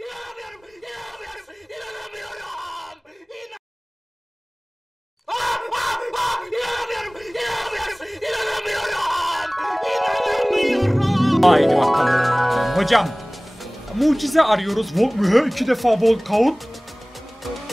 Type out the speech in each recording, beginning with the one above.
İnanamıyorum! İnanamıyorum! İnanamıyorum! Haydi bakalım. Hocam. Mucize arıyoruz. Vol Hı, iki defa walkout.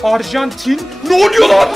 Arjantin. Ne oluyor lan?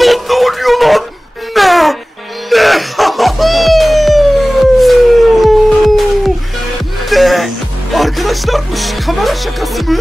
Lan ne oluyor lan? Arkadaşlar bu kamera şakası mı?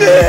Ne?